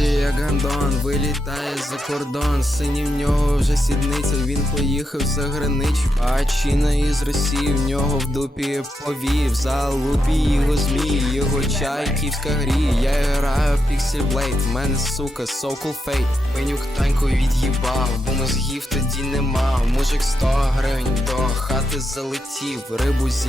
ходять як гандон, вилітає за кордон. Сині в нього вже сідниця, він поїхав за граничу. А Чіна із Росії в нього в дупі повів. За лупі його змій, його чай, київська грі. Я граю Pixel Blade, в мене сука, Soul Fate. Пенюк таньку від'їбав, бо мозгів тоді нема. Мужик 100 гривень до хати залетів. Рибу зі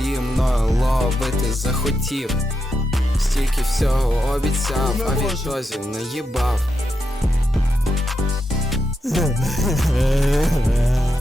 мною ловити захотів. Стільки всього обіцяв, а відтозі наїбав.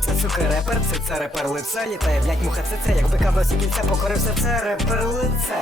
Це сука репер, це це репер лице, літає, блять, муха це це, як бика в носі кільця покорився, це репер лице.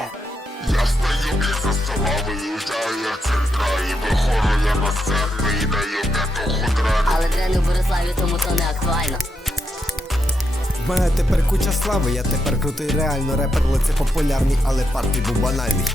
Я стою блядь, за стола, виїжджаю як центра І виходжу я на сцену і даю п'яту худра Але дрени в Бориславі, тому то не актуально. В мене тепер куча слави, я тепер крутий, реально репер, лице популярний, але партій був банальний.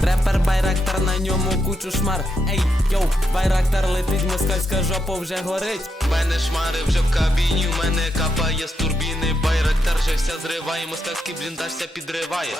Репер Байрактар на ньому кучу шмар. Ей, йоу, Байрактар летить, москальська жопа вже горить. У мене шмари вже в кабіні, у мене капає з турбіни. Байрактар же вся зриває, москальський бліндаж вся підриває.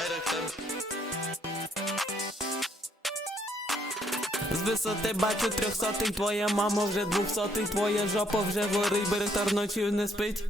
З висоти бачу трьохсотий, твоя мама вже двохсотий, твоя жопа вже горить, Байрактар ночі не спить.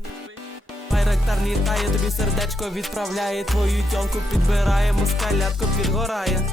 Байрактар літає, тобі сердечко відправляє, твою тьолку підбирає, москалятко підгорає.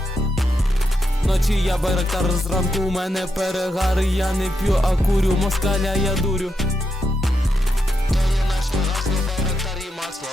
Ночі я байрактар зранку у мене перегар Я не п'ю, а курю, москаля я дурю То є наше гасло, байрактар і масло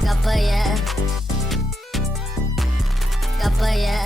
Капає. Капає.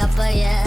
Капає.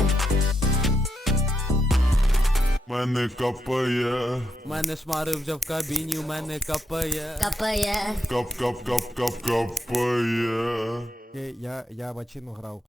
Мене капає, У мене шмари вже в кабіні, у мене капає Капає. кап кап кап кап капає Я, я, бачину грав.